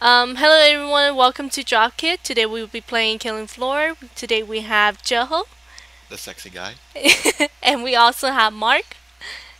Um, hello everyone, welcome to Dropkick. Today we will be playing Killing Floor. Today we have Johoe, The sexy guy. and we also have Mark,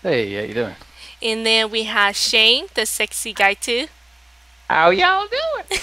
Hey, how you doing? and then we have Shane, the sexy guy too, How y'all doing?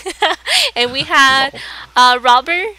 and we have uh, Robert,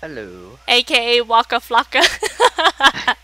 Hello. aka Waka Flocka,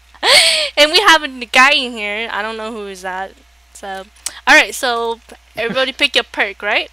and we have a guy in here. I don't know who is that. So, all right, so everybody pick your perk, right?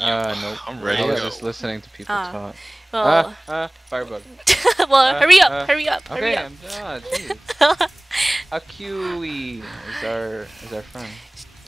Uh, nope. I'm ready I was just listening to people Ah. talk. Well, Ah, ah, firebug. well, uh, hurry up, uh, hurry up, hurry Okay, up. I'm done. Jeez. Akui is our is our friend.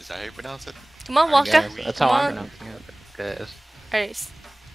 Is that how you pronounce it? Come on, I Waka. guess. That's how Come I'm on. pronouncing it. Guys. Alright.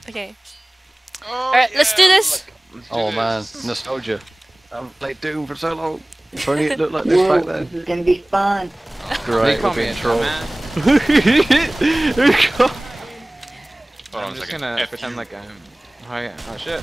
Okay. Oh, Alright, let's do this. Oh man, this. nostalgia. I haven't played Doom for so long. If only it looked like this Whoa, back this is gonna be fun. Great, They call we're me being a trolled. Hold I'm a just second. gonna F pretend you. like I'm. Oh yeah. Oh shit.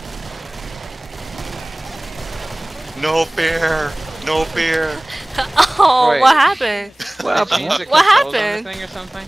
No fear! No fear! Oh, Wait. what happened? Well, They changed the What controls on the happened? Thing or something?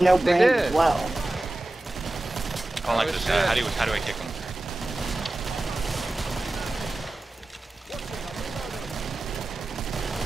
No They brain did. well. I don't like Oh, this shit. guy. How do you how do I kick him?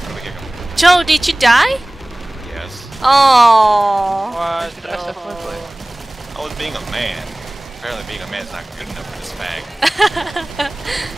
How do we kick him? Joe, did you die? Yes. Oh. What? That's the. I was being a man. Apparently being a man is not good enough for this fag.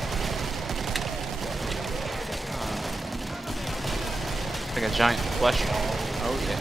Like a giant flesh ball. Oh yeah.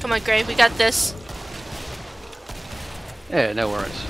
Come on, Gray, we got this. Yeah, no worries.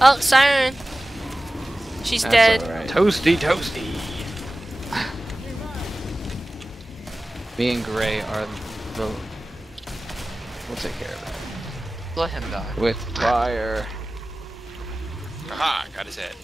Oh, Siren. She's That's dead. alright. Toasty, toasty. Me and Gray are the. We'll take care of that. Let him die. With fire. Aha! Got his head.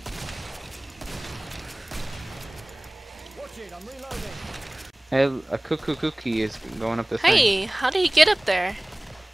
Hey, a cuckoo cookie is going up the thing. Hey, how do you get up there?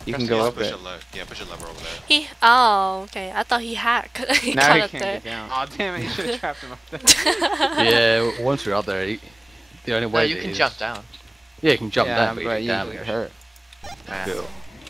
You Press can go up push it. a le- Yeah, push a lever over there. He. Oh, okay. I thought he hacked. he Now got he up can't there. get down. Aw, damn it! You should have trapped him up there. yeah, once we're up there, he, the only No, way you that can is- jump down. Yeah, you can jump yeah, down, but but you you can get hurt. Yeah. Cool.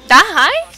That high?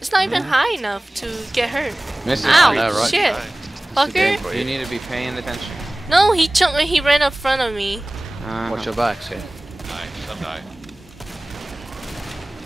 It's not even high enough to get hurt. Misses. Ow, know, right? shit. Right. Fucker. You need to be paying attention. No, he jumped when he ran up front of me. Uh-huh. Watch your backs, yeah. Die. Some die.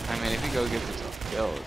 I mean, if you go get yourself kills.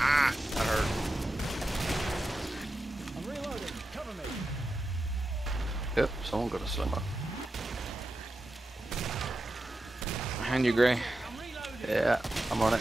Ah! That hurt. Reload. Cover me. Yep, someone got a slimmer. Behind you, Gray. Yeah, I'm on it.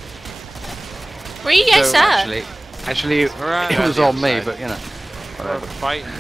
Where you guys So, at? Actually, actually, We're it was other on me, but you know. We're Whatever. fighting.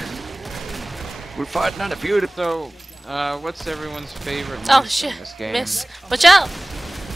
We're fighting on a feud. So, uh, what's everyone's favorite Oh shit. in this game? Miss. Watch out.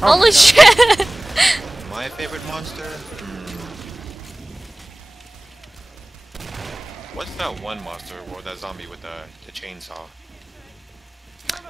Oh, Holy God. shit. My favorite monster? What's that one monster or that zombie with the, the chainsaw?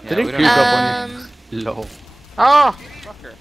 Yeah, Did it we don't puke up on um, you? Lol. Oh! Fucker.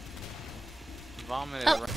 Vomited. Oh. right-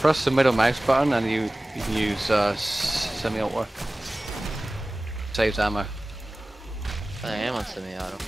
Press the middle mouse button and you, you can use uh, semi-auto. Saves ammo. I am on semi-auto.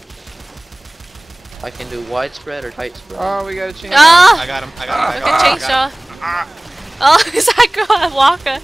I can do widespread or tight spread. Oh, we got a chainsaw. Ah! I got him. I got him. Look I at got him. chainsaw. Oh, is that girl Walker?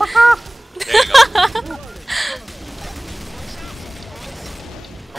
There you go.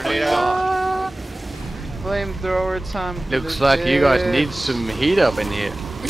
Grenade. Flamethrower time. Looks the like you guys need some heat up in here.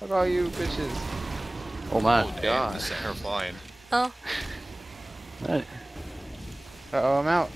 Fuck all you bitches. Oh man. Oh, damn. Just her flying. oh. Right. Uh oh, I'm out.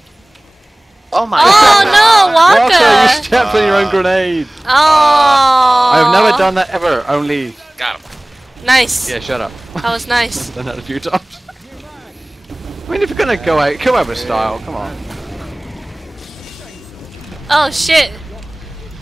Oh my Oh god! no, Walker, you Walker! stepped on your own grenade. Oh. I have never done that ever. Only. Got him. Nice. Yeah, shut up. That was nice. done that a few times. I mean, if you're gonna go out, go out with style. Come on. Oh shit.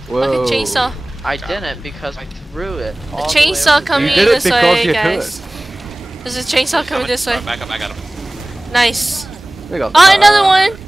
Whoa. Fucking chainsaw. I didn't because I threw it. The all the chainsaw coming You did this because way, you guys. could. There's a chainsaw coming this way. Alright, Back up. I got him. Nice. We got Oh, another one.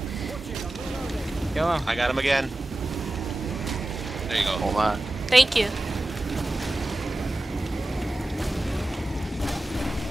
Kill him. I got him again. There you go. Oh, Hold on. Thank you.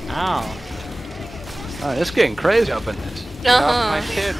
Ow. Oh, it's getting crazy up in this. Get off my Uh-huh. kids.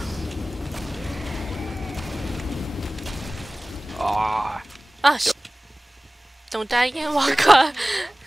Ah, Oh, Don't die again, Waka.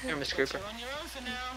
Here, Miss Creeper.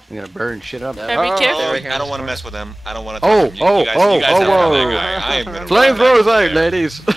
I'm gonna burn shit up. Better be Oh. careful. I don't want to mess with him. I don't want to. Oh, him. You, oh, you guys, oh, you guys oh, have fun with whoa. that guy. I am gonna run Flamethrowers out, ladies.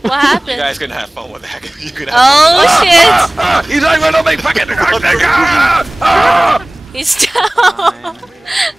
What You happened? guys can have fun with that. You can have Oh shit! Ah, he's like, "Well, me fucking ah, ah." He's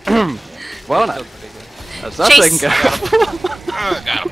down. Fine. Well, Still no, pretty good. that's that Chase. taken care of. Uh, got him.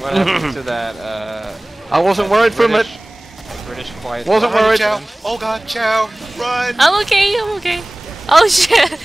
What happened to that, uh... I wasn't worried from it. British, British quiet... Wasn't Behind worried. Chao. Oh god, Chao, run! I'm okay. I'm okay. Oh shit!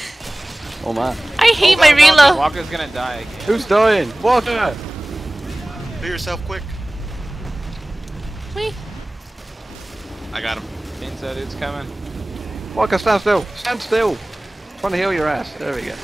Oh my. I hate Oh, my God, God, reload. Walker's gonna die again. who's dying? Walker. Do yourself quick. Wait. I got him. Chainsaw dude's coming. Walker, stand still. Stand still. Trying to heal your ass. There we go.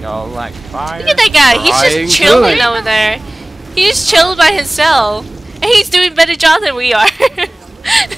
Y'all like fire? Look at that guy. He's just chilling good. over there. He's chilled by himself, and he's doing better job than we are.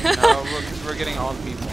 No, we're, 'cause we're getting all the people.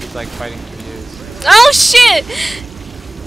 He's like fighting for years. oh shit!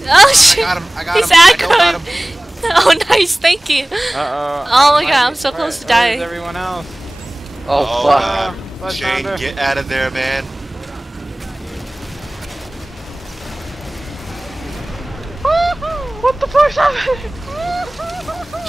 Oh I shit! got him. I got He's him. I got him. Oh nice, thank you. Uh-oh. Oh my Might God, I'm so close to where- where is dying. everyone else? Oh, Oh, fuck. God. Blood Shane, get out of there, man. What the fuck's happening?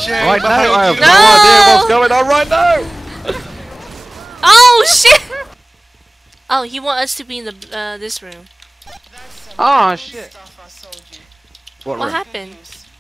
Right now, I have no, No. idea what's going on right now. Oh shit! Oh, he want us to be in the uh, this room. Oh, shit. What What happened?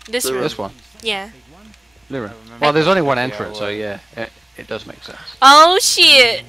This Blue room. This one. Yeah. Blue room. Well, there's only one entrance, so yeah, it, it does make sense. Oh shit!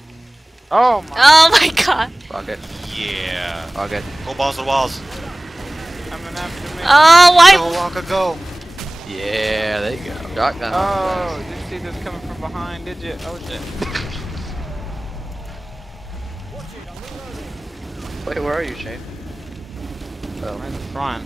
Oh my Oh my god! Fuck it. Yeah. Fuck it. Go balls to the walls. Coming after me. Oh Go, why? Walker, go. Yeah, there you go. Shotgun. Oh, did you see this coming from behind, did you? Oh shit. Wait, where are you, Shane? I'm in the front.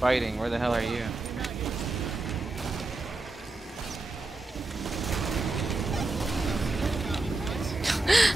Fighting. Where the hell are you?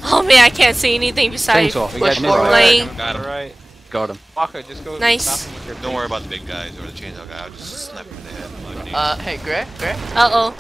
Oh man, I can't see anything besides. Chainsaw. We Push forward. guy Lane. coming Got to him. Right. Got him. Walker, just go Nice. him with your Don't worry about the big guys or the chainsaw guy. I'll just snap him in the head. Uh, hey, Gray? Gray? Uh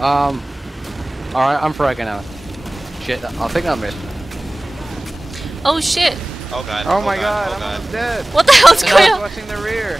oh. Um. Alright, I'm fragging out. Shit, I think I missed. Oh shit! oh god. Oh my god, Oh I'm dead. What the hell's No, going I on? was watching the rear.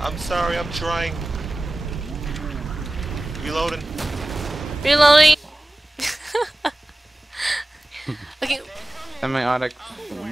I'm sorry. I'm trying. Reloading. Reloading. okay. Semiotic.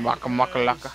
Maka maka laka.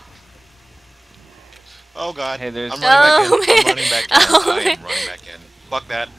Oh god. Hey, there's- I'm running Oh, back in. Oh, I'm man. running back in. Oh, I am running back in. Fuck that.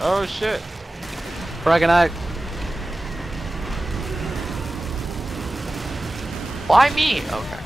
Oh shit. Fragging out. Why me? Okay.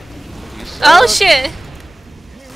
Oh shit!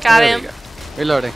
Got There him. go. Reloading.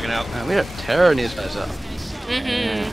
Fragging out. Man, we are tearing these guys up. Mm-hmm.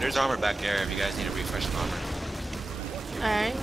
There's armor back there if you guys need a refresh of armor. Alright.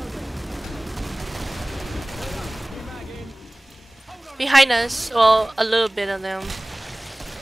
Behind us, well, a little bit of them.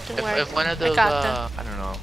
Don't If, worry. if one of I those, got them. uh, I don't know,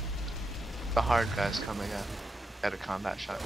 the hard guys come again, got a combat shot.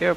Yep.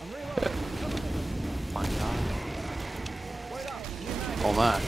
Oh my. Oh man.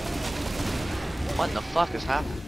What the fuck is happening?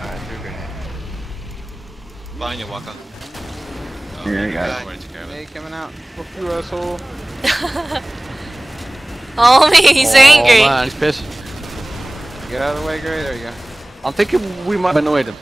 Alright, threw a grenade. Behind you, Waka. Oh, Yeah, I got it. already took care of it. Hey, coming out. Fuck you, asshole. Oh man, he's oh, angry. man, he's pissed. Get out of the way, Gray. There you go. I'm thinking we might have annoyed him.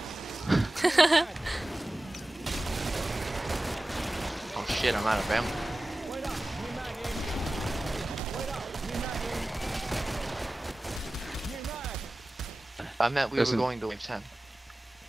Oh shit, I'm out of ammo. I meant we Listen. were going to wave 10.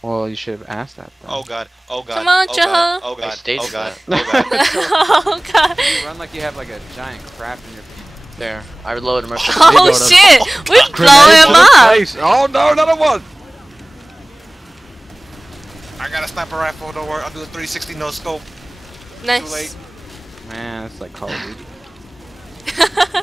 Well, you should have asked that. Then. Oh god. Oh god. Come on, oh Joe. god. Oh god. Oh god. Oh god. oh god. You run like you have like a giant crap in your feet. There. I reload him. Oh got him. shit! We blow him up! Oh, face. Oh, oh no, another one! I got a sniper rifle. Don't worry. I'll do a 360 no scope. Too Nice. late. Man, it's like Call of Duty.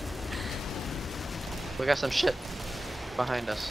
We got some shit behind us.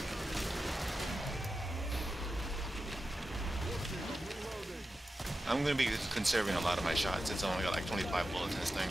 I'm gonna be conserving a lot of my shots. It's only got like 25 bullets in this thing.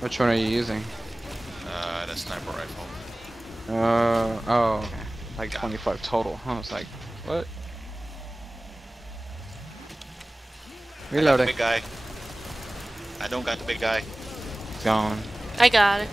Which one are you using? Uh, the sniper rifle. Uh, oh, okay. Like 25 total. I was like, what? I got the Reloading. big guy. I don't got the big guy. Gone. I got it.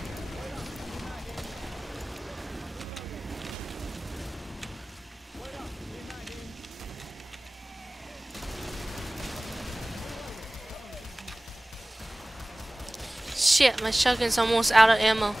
Shit, my shotgun's almost out of ammo.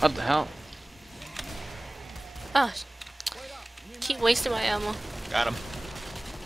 What the hell? Oh, keep wasting my ammo. Got him.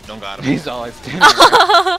Don't got him. He's all like standing there.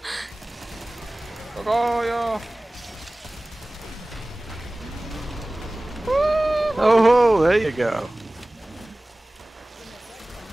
Oh, yo. Oh, there you go.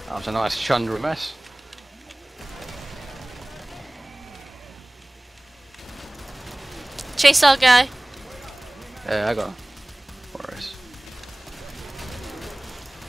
That was a nice Chandra mess. Chainsaw guy. Yeah, I got him. Worries.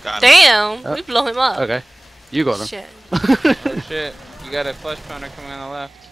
Got him. Damn, Uh, we blow him up. Okay, you got him. Shit. Oh, shit. You got a flesh pounder coming on the left.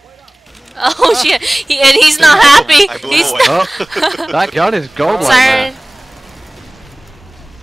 Oh shit, he, and he's not happy. I blew He's away. Oh, that gun is gold like that.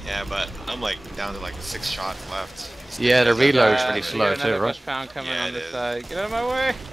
Yeah, but I'm like down to like six shots left. Yeah, the Still reload's got- pretty slow too, right? flesh pound coming Yeah, on it this is. side. Get out of my way.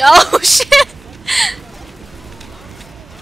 Oh shit.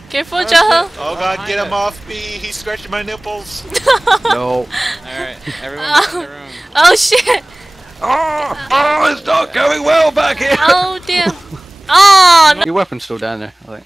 Careful, Oh, Johoe. Oh Oh, god, get him off me! He's scratching my nipples. No. Alright, everyone in the room. Oh shit. Oh, oh, it's not going well back here. Oh damn. Oh no. Your weapon's still down there, I think.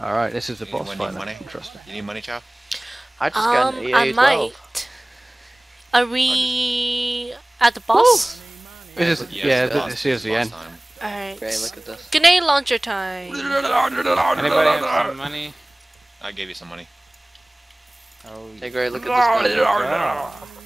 Alright, this is the Anyone boss need fight. now. money? Interesting. You need money, Chao? I just got Um, an I AA-12. might. Are we at the boss? This is, Yes, yeah, the th- boss- this is the end. time. Alright. Great, look at this. Grenade launcher time. Anybody have some money? I gave you some money. Oh, Hey, Gray, look at this.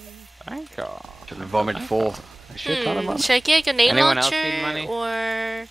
Yeah. Thank you. Should have vomited four. A shit ton of money. should I get a grenade Anyone else need money? or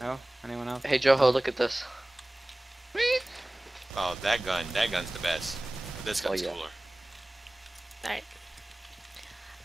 No? Anyone else? Hey, Johoe, look at this. Oh, that gun. That gun's the best. This gun's Oh, yeah. cooler. Alright.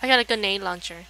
I got a grenade launcher.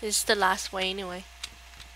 This is the last way anyway.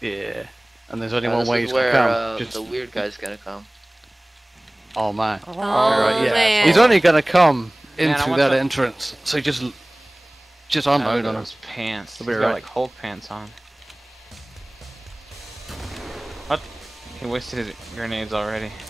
Yeah. And there's only Uh, one way he's where gonna come. uh, Just, the weird guy's gonna come. oh man. Oh, Alright, yeah. man. He's only gonna come Man, I into that the- entrance. So just just unload look at on him. pants. He'll He's be got like Hulk pants on. What? He wasted his grenades already.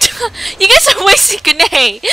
You guys are wasting grenade.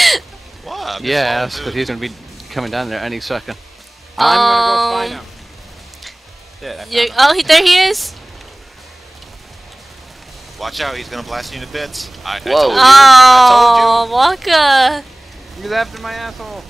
What? I'm just Yeah, falling, because he's gonna be coming down there any second. I'm gonna Um, go find him. Shit, I found him. oh, he, there he is. Watch out, he's gonna blast you to bits. I, I Whoa. told you. Oh, Waka. He's after my asshole.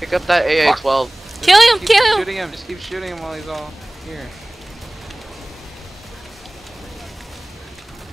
Pick up that AA-12. Kill him, Keep kill him. shooting him. Just keep shooting him while he's all here.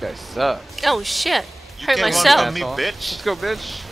This guy sucks. Oh shit. You Hurt myself. run me, bitch. Let's go, bitch.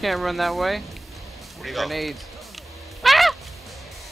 Can't run that way. Where'd he go? Grenades. Ah!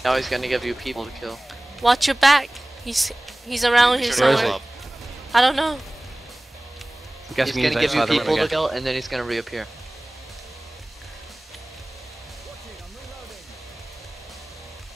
Now he's gonna give you people to kill. Watch your back. He's he's around Be here sure to Where is somewhere. I don't know. I'm He's guessing gonna he's give you outside the room people to kill, and then he's gonna reappear.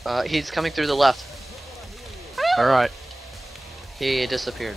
Uh, he's coming through the left. Alright. He disappeared.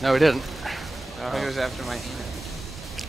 No, he didn't. Oh, he was after my anus.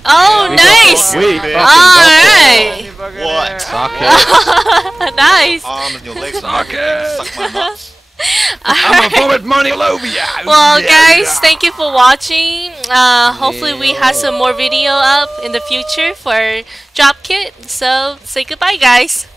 Oh, We nice. We Bitch. Alright. What? there. It. nice. Arms and your legs and Suck everything. it. Suck my nuts. I'm gonna vomit money all over you. Well, guys, thank you for watching. Uh, hopefully, we have some more video up in the future for Dropkick. So, say goodbye, guys.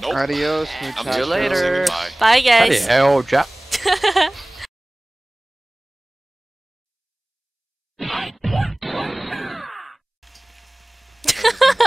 Nope. Adios, I'm See you later. saying goodbye. Bye, Bloody guys. hell, Jap.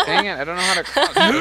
Dang it, I don't know how to call him.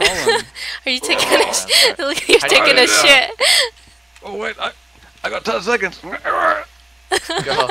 Are you taking a sh- Look, you're taking a shit. Oh wait, I, I got 10 seconds. Go,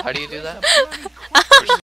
how do you do that?